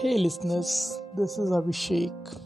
Hey listeners, this is Abhishek,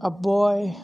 a boy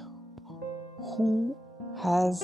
who has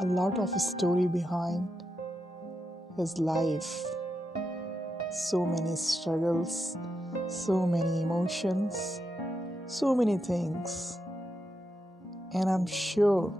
a lot of story behind his life. So many struggles, so many emotions, so many things. And I'm sure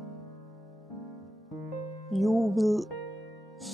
you will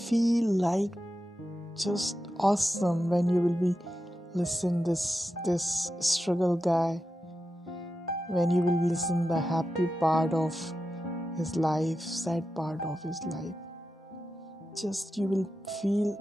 feel like just awesome when you will be listen this this struggle guy when you will listen the happy part of his life sad part of his life. Just you will feel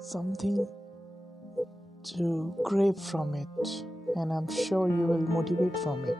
something to crave from it and i'm sure you will motivate from it